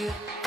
you.